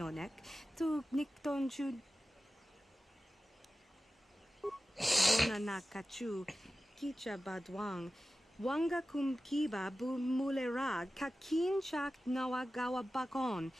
nonek. Tu nikton chu. Bona na kachu. Kicha badwang wanga kum kiba bu mulera kakin chak nawa gawa bakon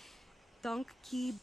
donk ki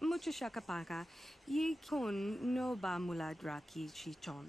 mucho shakapaka ye kon no ba muladra ki chichon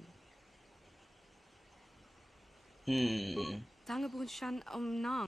Hmm. tangabun shan om nang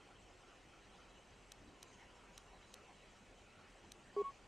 tangabun shan om nang wanga kun bis kin ba Let me see kakin if cha droids.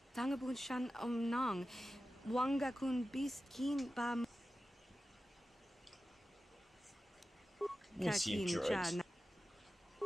Na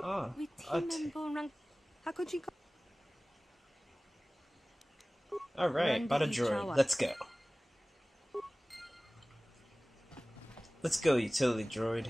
Oh, with a him t- and borang hakuchi ko all right, Randy about a droid. Let's go. Let's go, utility droid.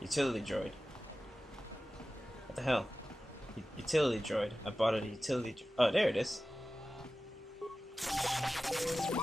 Utility droid. What the hell? Utility droid. I bought a utility. Dro- oh, there it is.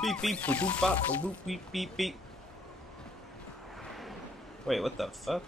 Beep beep boop boop bop boop beep beep beep. Wait, what the fuck?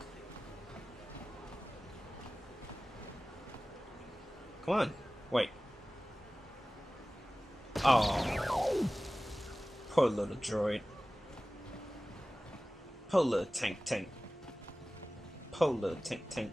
Come on. Wait. Oh. Poor little droid. Poor little tank tank. Poor little tank tank.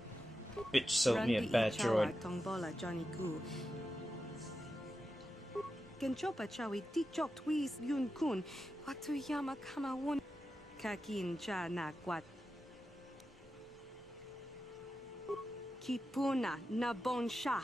Bitch sold me a bad droid. Tongbola Johnny Gu. Genchopa chawi tichok twis yun kun. Watu yama kama won. Kakin cha na kwat. Kipuna na bonsha.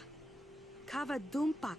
Kava dumpak.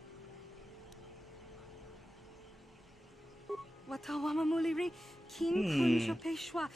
Watawama muliri. Kin kun Hmm. shopeshwa.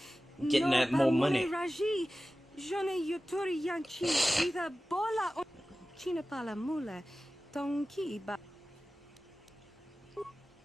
Getting that more money. Raji. Jone yuturi yanchi. Ida bola. on- China pala mule. Tongki ba.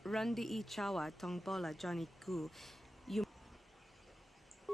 Rundi i chawa tong bola Johnny Gu. You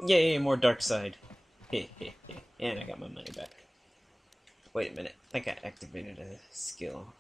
Yay, more dark side. And I got my money back. Wait a minute. I think I activated a skill.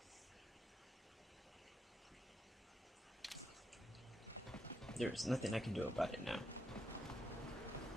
There's nothing I can do about it now.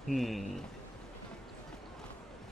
Hmm.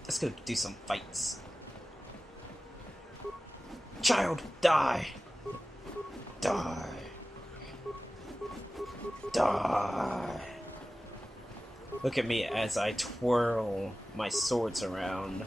Let's go do some fights. Child, die! Die! Die! Look at me as I twirl my swords around.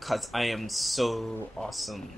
Cause I am so awesome.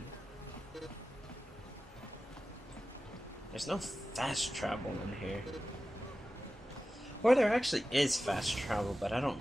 There's no fast travel in here. Or there actually is fast travel, but I don't.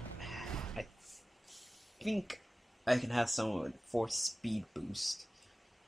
I think I can have someone with force speed boost.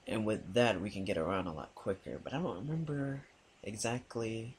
And with that, we can get around a lot quicker. But I don't remember exactly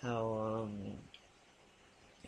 how um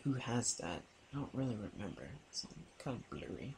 who has that? I don't really remember. It's kind of blurry.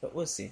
But we'll see.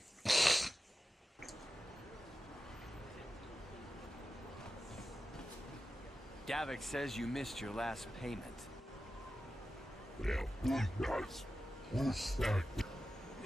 Davik says you missed your last payment.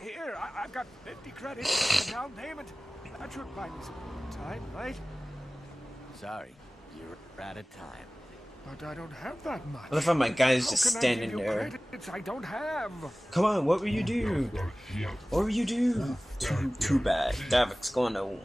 Here, I, I've got 50 credits for down payment. That should buy me some time, right? Sorry, you're out of time. But I don't have that much. I love how my guy's How just can I standing give you there. Credits I don't have. Come on, what will you do? What will you do? Too, too bad. Davik's going to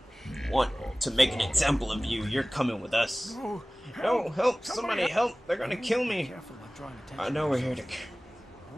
want to make an example of you. You're coming with us. Oh, No, help! Somebody help! They're gonna kill me! Careful, not drawing attention. I know we're here to.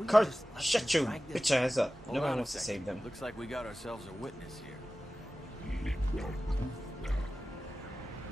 Car, shut your bitch ass up. No one wants to save them. Looks like we got ourselves a witness here.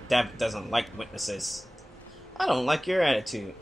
Davik doesn't like witnesses. I don't like your attitude.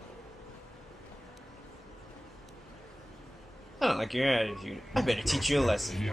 I don't like your attitude. I better teach you a lesson.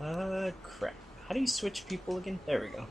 Uh, crap. How do you switch people again? There we go.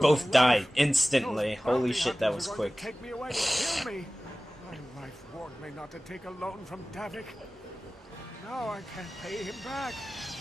Both my died life. instantly. Those Holy shit, that was quick. Take me away and kill me. My life warned me not to take a loan from Davik. Now I can't pay him back.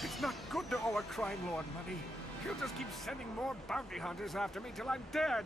It's not good to owe a crime lord money. He'll just keep sending more bounty hunters after me till I'm dead.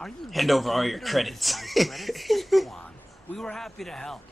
Are you Hand over all your credits. credits. Just go on. We were happy to help.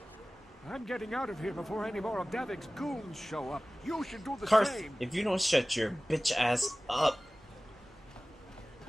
I'm getting out of here before any more of Davik's goons show up. You should do the Carth, same. if you don't shut your bitch ass up.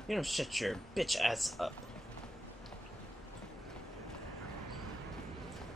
You don't shut your bitch ass up.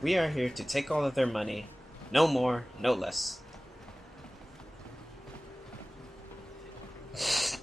We are here to take all of their money. No more, no less.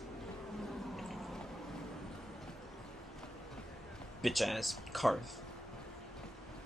bitch ass Carth.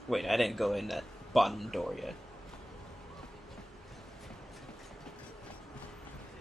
Wait, I didn't go in that bottom door yet.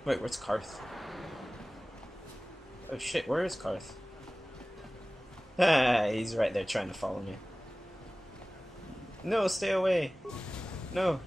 Wait, where's Carth? Oh shit, where is Carth? Ah, he's right there trying to follow me. No, stay away. No,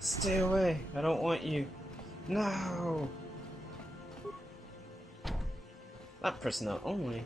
stay away. I don't want you. No. Not personnel only.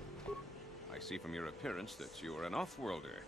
I see from your appearance that you are an off-worlder.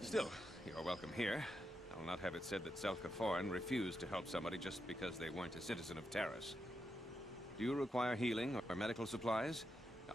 Still, you're welcome here. I'll not have it said that Zelka Forn refused to help somebody just because they weren't a citizen of Taris. Do you require healing or medical supplies?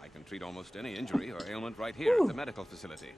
I can treat almost any injury or ailment right here at the medical facility.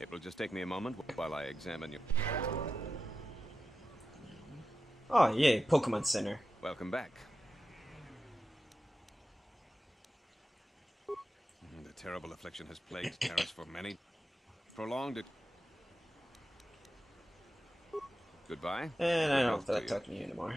It will just take me a moment while I examine you. Oh, yay, Pokemon Center. Welcome back. Mm, The terrible affliction has plagued Taris for many prolonged it. Goodbye. And I don't health feel to like talking to you anymore.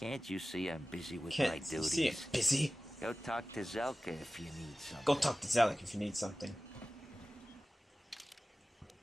Can't you see I'm busy with my Can't you duties? see it busy? Go talk to Zelka if you need something. Go talk to Zalek if you need something.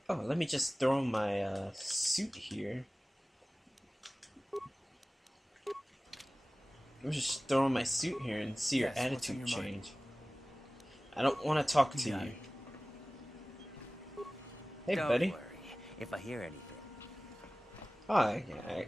Oh, let me just throw my uh, suit here. Let me just throwing my suit here and see your Yes, what's attitude your mind? change. I don't want to talk to You got you. it. Hey, Don't buddy. worry. If I hear anything, Hi. I,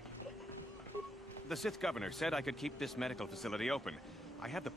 The Sith governor said I could keep this medical facility open. I have the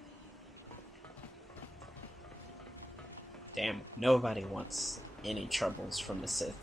damn, nobody wants any troubles from the Sith.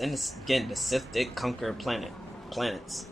It's, again, the Sith did conquer planet planets.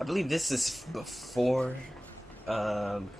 I believe this is before, um,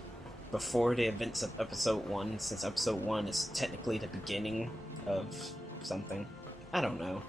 before the events of Episode One, since Episode One is technically the beginning of something. I don't know,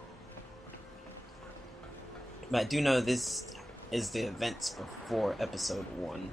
but I do know this is the events before Episode One.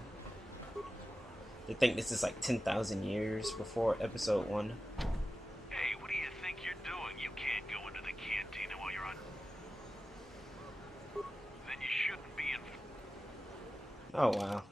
They think this is like ten thousand years before Episode One. Hey, what do you think you're doing? You can't go into the cantina while you're on. Then you shouldn't be in. Oh wow.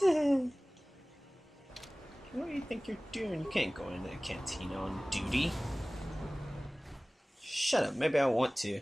What do you think you're doing? You can't go into the cantina on duty. Shut up. Maybe I want to.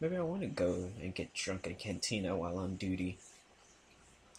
Maybe I want to go and get drunk at cantina while on duty.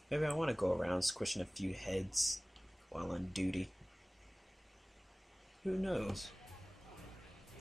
Maybe I want to go around squishing a few heads while on duty. Who knows?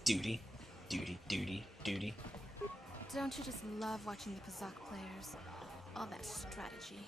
Duty, duty, duty, duty. Don't you just love watching the Pazaak players? All that strategy.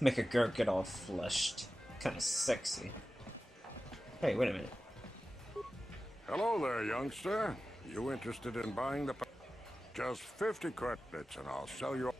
Make a girl get all flushed. Kind of sexy. Hey, wait a minute. Hello there, youngster. You interested in buying the... pa- Just 50 credits and I'll sell you...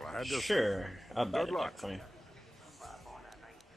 Glad to... Sure, I'll buy Good it luck. for you.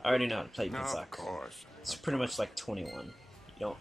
I already know how to play No, Pazaak. of course. It's pretty much like 21. You don't,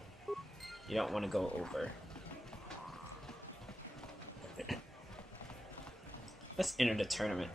you don't want to go over. Let's enter the tournament.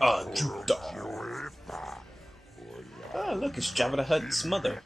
Oh. Oh, look, it's Jabba the Hutt's mother.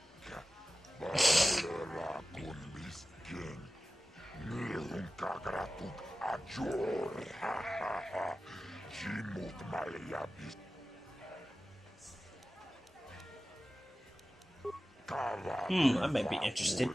Hmm, I might be interested.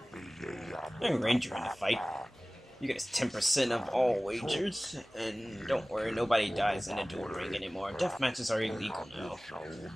I'm a Ranger in the fight. You get 10% of all wagers, and don't worry, nobody dies in a duel ring anymore. Death matches are illegal now.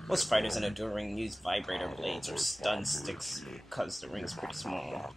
Most fighters in a duel ring use vibrator blades or stun sticks because the ring's pretty small.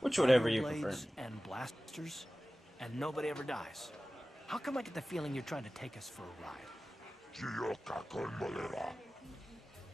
Which whatever you prefer. Blades and blasters, and nobody ever dies. How come I get the feeling you're trying to take us for a ride?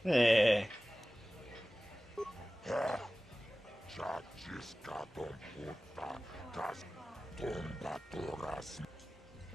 Eh.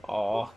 Aw.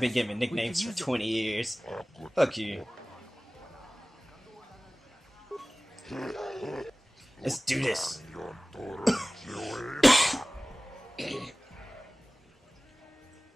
Been giving nicknames for 20 years. Fuck you. Let's do this.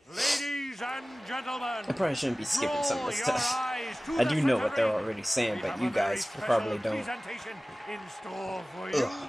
Ladies and gentlemen, I probably shouldn't be skipping some of this stuff. I do know what they're already saying, but you guys probably don't. In store for you. Ugh.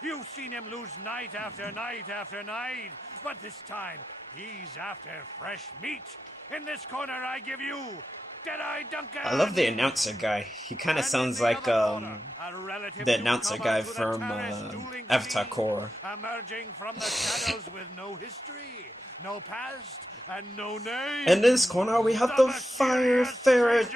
You've seen him lose night after night after night, but this time he's after fresh meat. In this corner, I give you. I love the announcer guy. He kind of sounds like um corner, a relative the announcer guy from uh, Avatar Korra. Emerging from the shadows with no history, no past, and no name. In this corner, we have the fire ferret.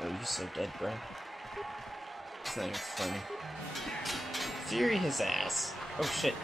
Oh, you're so dead, bro. It's not even funny. Fury his ass. Oh shit.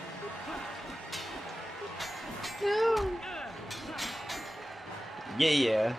No. Yeah, yeah.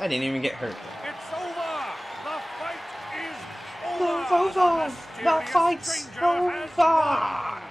I didn't even get hurt. It's over. The fight is Move over. over. The mysterious fight's over.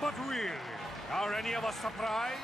But really, are any of us surprised?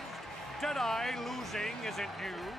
Deadeye losing isn't new.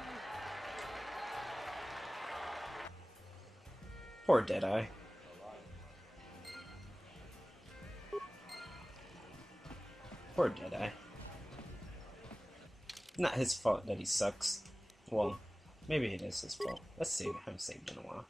Poor Deadeye. Poor Deadeye. Not his fault that he sucks. Well, maybe it is his fault. Let's see. I haven't saved in a while.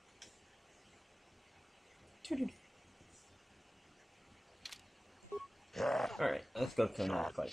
Alright, let's go to another fight.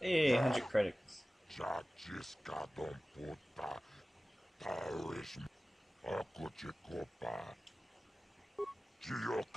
Hey, 100 credits.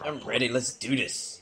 I'm ready, let's do this.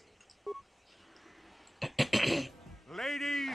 Ladies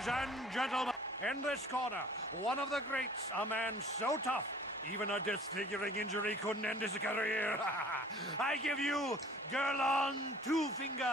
and gentlemen, in this corner, one of the greats, a man so tough, even a disfiguring injury couldn't end his career. I give you Gerlon Two Fingers.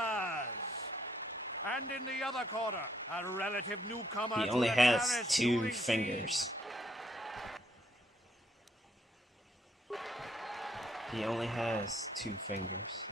And in the other corner, a relative newcomer He only has two fingers. He only has two fingers.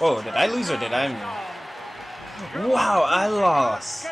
Oh, did I lose or did I win? Wow, I lost.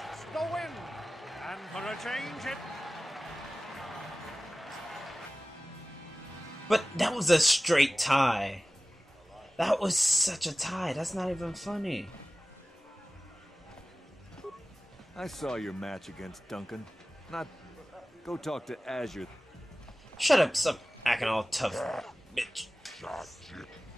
But that was a straight tie. That was such a tie. That's not even funny. I saw your match against Duncan. Not. Go talk to Ajuur. Shut up, stop acting all tough, bitch.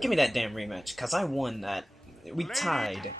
Give me that damn rematch, cause I won that. We tied.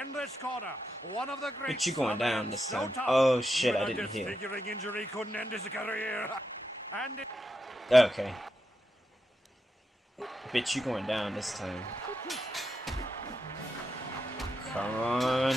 In this corner, one of the greats. But you going down this time. Oh, shit, I didn't heal. disfiguring injury couldn't end his career. And it, Okay. Bitch, you going down this time. Come on.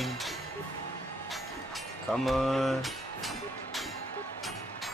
Come on.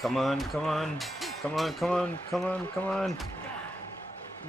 Come on, come on. Come on, come on, come on, come on.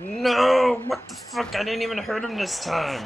No! What the fuck? I didn't even hurt him this time.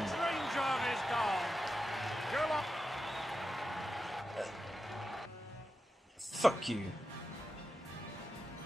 Fuck you.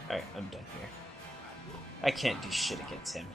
Alright, I'm done. I can't do shit against him.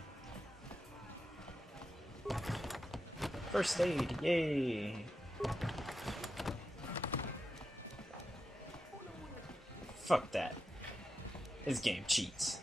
First aid, yay! Fuck that. This game cheats.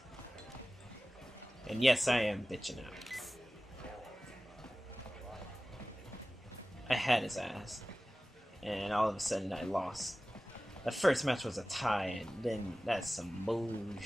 And yes, I am bitching out. I had his ass. And all of a sudden I lost. The first match was a tie, and then that's some bullshit.